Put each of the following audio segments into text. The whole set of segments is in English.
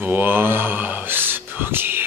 Whoa, spooky.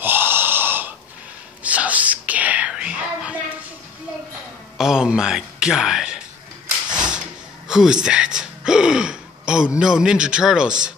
Whoa, so scary. Oh my god. Who is that? Oh no, Ninja Turtles.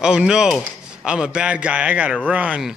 Oh no, I'm a bad guy. I gotta run.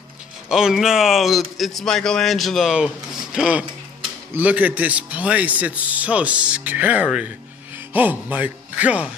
Oh no, it's Michelangelo. Look at this place. It's so scary. Oh my god.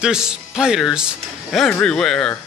There's spiders everywhere.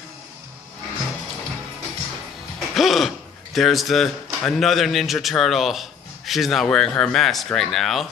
There's the another Ninja Turtle. She's not wearing her mask right now.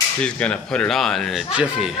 She's gonna put it on in a jiffy.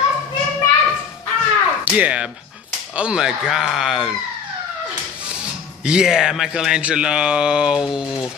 Yeah. Oh my god. Yeah, Michelangelo.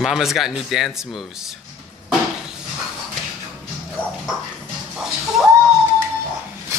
Mama's got new dance moves.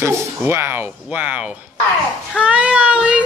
Wow, wow. Hi, Ollie.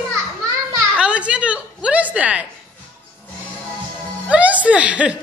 Alexander, what is that? What is that?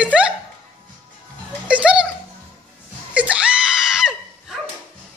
Is that? Is that a? Is that? Ah!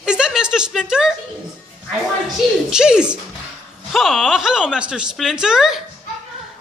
Is that Master Splinter? Cheese. I want cheese. Cheese. Oh, hello, Master Splinter.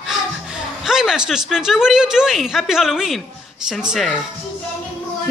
Hi, Master Splinter. What are you doing? Happy Halloween, Sensei.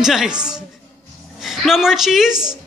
Nice. No more cheese?